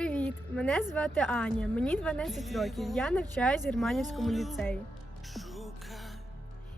Привіт! Мене звати Аня. Мені 12 років. Я навчаюсь в Германівському ліцеї.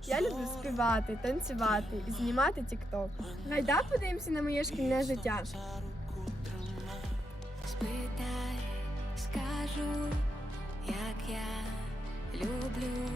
Я люблю співати, танцювати і знімати тік-ток. Гайда подивимося на моє шкільне життя. Спитай, скажу, як я люблю.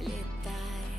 Літай,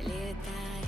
літай,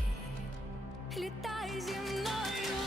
літай зі мною.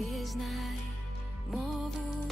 Пізнай мову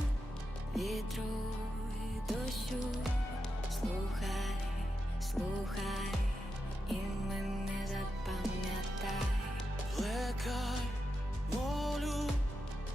вітру і дощу, слухай, слухай, і мене запам'ятай, Плекай волю,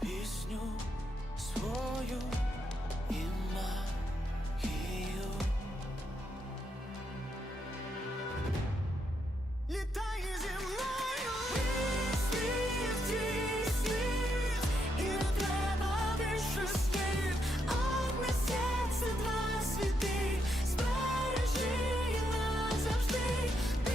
пісню свою і мать.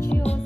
You.